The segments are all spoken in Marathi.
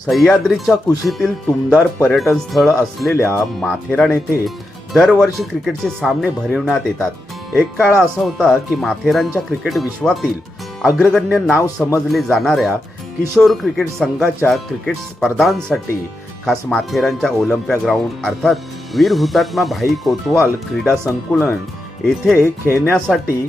सह्याद्रीच्या कुशीतील टुमदार पर्यटन स्थळ असलेल्या माथेरान येथे दरवर्षी क्रिकेटचे सामने भरविण्यात येतात. एक काळ असा होता की माथेरानच्या क्रिकेट विश्वातील अग्रगण्य नाव समजले जाणाऱ्या किशोर क्रिकेट संघाच्या क्रिकेट स्पर्धांसाठी खास माथेरानच्या ओलंपिया ग्राउंड अर्थात वीर हुतात्मा भाई कोतवाल क्रीडा संकुलन येथे खेळण्यासाठी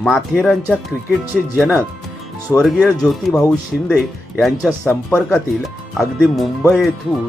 माथेरानच्या क्रिकेटचे जनक स्वर्गीय ज्योतिभाऊ शिंदे यांच्या संपर्कातील अगदी मुंबई येथून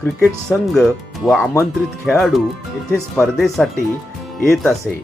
क्रिकेट संघ व आमंत्रित खेळाडू येथे स्पर्धेसाठी येत असे.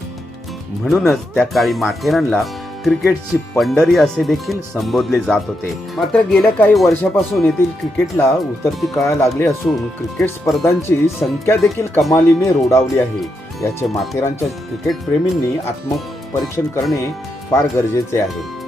म्हणूनच त्या काळी माथेरानला क्रिकेटची पंढरी असे देखील संबोधले जात होते. मात्र गेल्या काही वर्षापासून येथील क्रिकेटला उतरती काळा लागली असून क्रिकेट स्पर्धांची संख्या देखील कमालीने रोडावली आहे. याचे माथेरानच्या क्रिकेट प्रेमींनी आत्मपरीक्षण करणे फार गरजेचे आहे.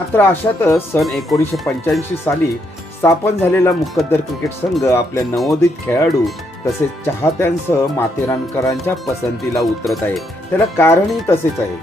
मात्र अशातच सन एकोणीसशे पंच्याऐंशी साली स्थापन झालेला मुकद्दर क्रिकेट संघ आपल्या नवोदित खेळाडू तसेच चाहत्यांसह माथेरानकरांच्या पसंतीला उतरत आहे. त्याला कारणही तसेच आहे.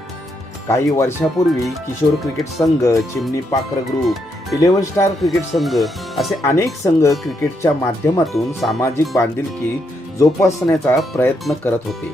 काही वर्षापूर्वी किशोर क्रिकेट संघ Chimni Pakhar group eleven star cricket संघ असे अनेक संघ क्रिकेटच्या माध्यमातून सामाजिक बांधिलकी जोपासण्याचा प्रयत्न करत होते.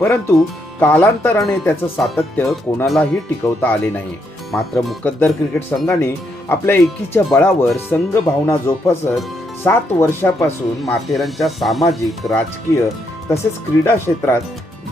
परंतु कालांतराने त्याचं सातत्य कोणालाही टिकवता आले नाही. मात्र मुकद्दर क्रिकेट संघाने आपल्या एकीच्या बळावर संघ भावना जोपासत सात वर्षापासून माथेरानच्या सामाजिक राजकीय तसेच क्रीडा क्षेत्रात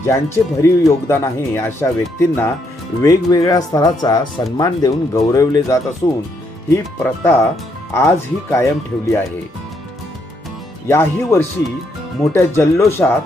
ज्यांचे भरीव योगदान आहे अशा व्यक्तींना वेगवेगळ्या स्तराचा सन्मान देऊन गौरवले जात असून ही प्रथा आजही कायम ठेवली आहे. याही वर्षी मोठ्या जल्लोषात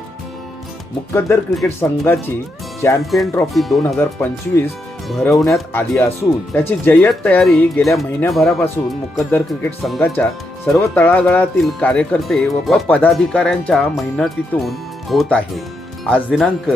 मुक्कद्दर क्रिकेट संघाची चॅम्पियन ट्रॉफी दोन हजार पंचवीस भरवण्यात आली असून त्याची जय्यत तयारी गेल्या महिन्याभरापासून मुकद्दर क्रिकेट संघाच्या सर्व तळागाळातील कार्यकर्ते व पदाधिकाऱ्यांच्या मेहनतीतून होत आहे. आज दिनांक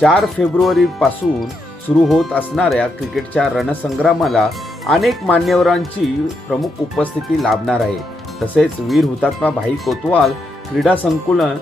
चार फेब्रुवारी पासून सुरू होत असणाऱ्या क्रिकेटच्या रणसंग्रामाला अनेक मान्यवरांची प्रमुख उपस्थिती लाभणार आहे. तसेच वीर हुतात्मा भाई कोतवाल क्रीडा संकुलन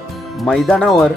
मैदानावर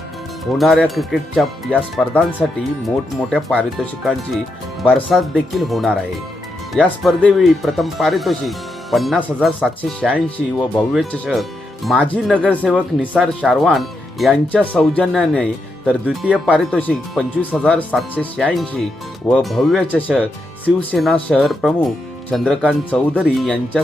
होणाऱ्या क्रिकेटच्या या स्पर्धांसाठी मोठमोठ्या पारितोषिकांची बरसात देखील होणार आहे. या स्पर्धेवेळी प्रथम पारितोषिक पन्नास हजार सातशे शहाऐंशी व भव्य चषक माजी नगरसेवक निसार शारवान यांच्या सौजन्याने तर द्वितीय पारितोषिक पंचवीस हजार सातशे शहाऐंशी व भव्य चषक शिवसेना शहर प्रमुख चंद्रकांत चौधरी यांच्या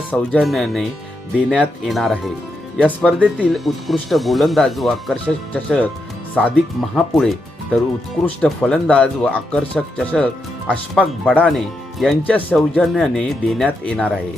सौजन्याने देण्यात येणार आहे. या स्पर्धेतील उत्कृष्ट गोलंदाज व आकर्षक चषक सादिक महापुळे तर उत्कृष्ट फलंदाज व आकर्षक चषक अशफाक बडाने यांच्या सौजन्याने देण्यात येणार आहे.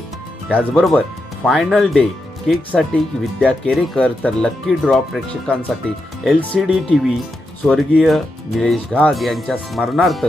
त्याचबरोबर फायनल डे केकसाठी विद्या केरेकर तर लक्की ड्रॉ प्रेक्षकांसाठी L C D T V स्वर्गीय निलेश घाग यांच्या स्मरणार्थ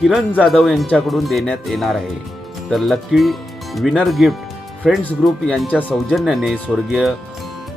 किरण जाधव यांच्याकडून देण्यात येणार आहे. तर lucky winner gift friends group यांच्या सौजन्याने स्वर्गीय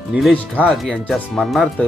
निलेश घाग यांच्या स्मरणार्थ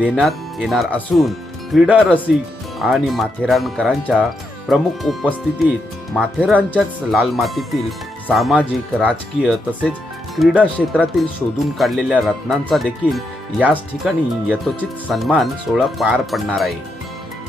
देण्यात येणार असून क्रीडा रसिक आणि माथेरानकरांच्या प्रमुख उपस्थितीत माथेरानच्याच लाल मातीतील सामाजिक राजकीय तसेच क्रीडा क्षेत्रातील शोधून काढलेल्या रत्नांचा देखील याच ठिकाणी यथोचित सन्मान सोहळा पार पडणार आहे.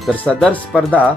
तर सदर स्पर्धा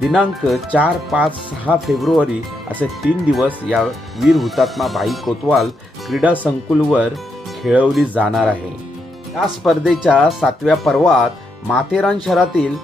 दिनांक चार पाच सहा फेब्रुवारी असे तीन दिवस या वीर हुतात्मा भाई कोतवाल क्रीडा संकुलवर खेळवली जाणार आहे. या स्पर्धेच्या सातव्या पर्वात माथेरान शहरातील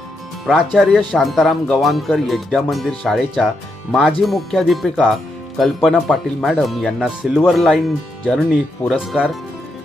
प्राचार्य शांताराम गवानकर यज्ञा मंदिर शाळेच्या माजी मुख्याध्यापिका कल्पना पाटील मॅडम यांना सिल्वर लाईन जर्नी पुरस्कार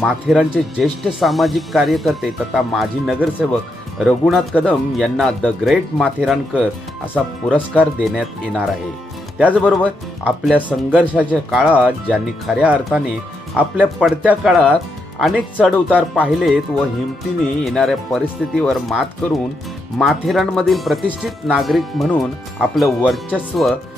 माथेरानचे ज्येष्ठ सामाजिक कार्यकर्ते तथा माजी नगरसेवक रघुनाथ कदम यांना द ग्रेट माथेरानकर असा पुरस्कार देण्यात येणार आहे. त्याचबरोबर आपल्या संघर्षाच्या काळात ज्यांनी खऱ्या अर्थाने आपल्या पडत्या काळात अनेक चढउतार पाहिलेत व हिमतीने येणाऱ्या परिस्थितीवर मात करून माथेरानमधील प्रतिष्ठित नागरिक म्हणून आपलं वर्चस्व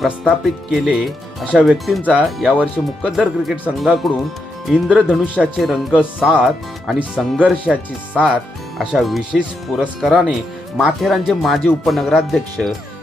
प्रस्थापित केले. अशा व्यक्तींचा यावर्षी मुकद्दर क्रिकेट संघाकडून इंद्रधनुष्याचे रंग सात आणि संघर्षाची साथ अशा विशेष पुरस्काराने माथेरानचे माजी उपनगराध्यक्ष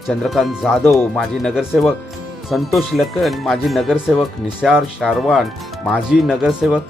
चंद्रकांत जाधव माजी नगरसेवक संतोष लखन माजी नगरसेवक निसार शारवान माजी नगरसेवक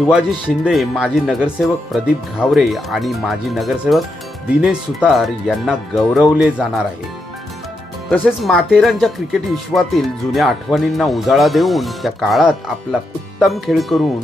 शिवाजी शिंदे माजी नगरसेवक प्रदीप घावरे आणि माजी नगरसेवक दिनेश सुतार यांना गौरवले जाणार आहे. तसेच माथेरानच्या क्रिकेट विश्वातील जुन्या आठवणींना उजाळा देऊन त्या काळात आपला उत्तम खेळ करून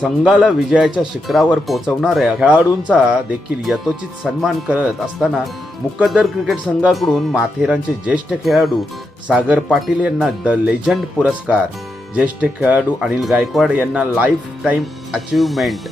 संघाला विजयाच्या शिखरावर पोहोचवणाऱ्या खेळाडूंचा देखील यथोचित सन्मान करत असताना मुकद्दर क्रिकेट संघाकडून माथेरानचे ज्येष्ठ खेळाडू सागर पाटील यांना द लेजंड पुरस्कार ज्येष्ठ खेळाडू अनिल गायकवाड यांना लाईफ टाईम अचीवमेंट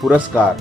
पुरस्कार.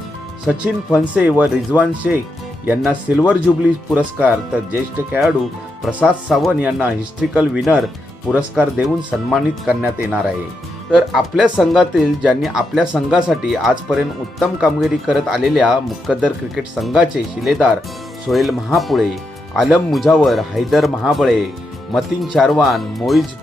सचिन फनसे व रिजवान शेख यांना सिल्वर जुबली पुरस्कार. तर ज्येष्ठ खेळाडू प्रसाद सावंत यांना हिस्ट्रिकल विनर पुरस्कार देऊन सन्मानित करण्यात येणार आहे. तर आपल्या संघातील ज्यांनी आपल्या संघासाठी आजपर्यंत उत्तम कामगिरी करत आलेल्या मुक्कदर क्रिकेट संघाचे शिलेदार सोहेल महापुळे आलम मुजावर हैदर महाबळे मतीन चारवान मोईज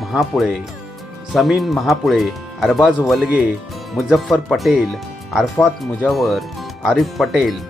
महापुळे समीन महापुळे अरबाज वलगे मुझफ्फर पटेल अरफात मुजावर आरिफ पटेल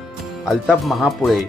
अल्ताफ महापुळे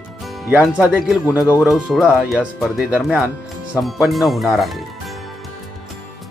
यांचा देखील गुणगौरव सोहळा या स्पर्धेदरम्यान संपन्न होणार आहे.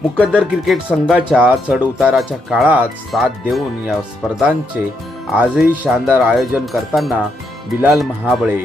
मुकद्दर क्रिकेट संघाच्या चढउताराच्या काळात साथ देऊन या स्पर्धांचे आजही शानदार आयोजन करताना बिलाल महाबळे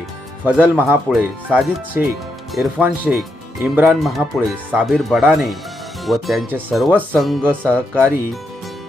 फजल महापुळे साजिद शेख इरफान शेख इम्रान महापुळे साबीर बडाने व त्यांचे सर्व संघ सहकारी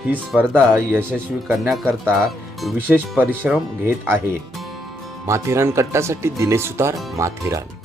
ही स्पर्धा यशस्वी करण्याकरता विशेष परिश्रम घेत आहेत माथेरान कट्टासाठी दिनेश सुतार माथेरान.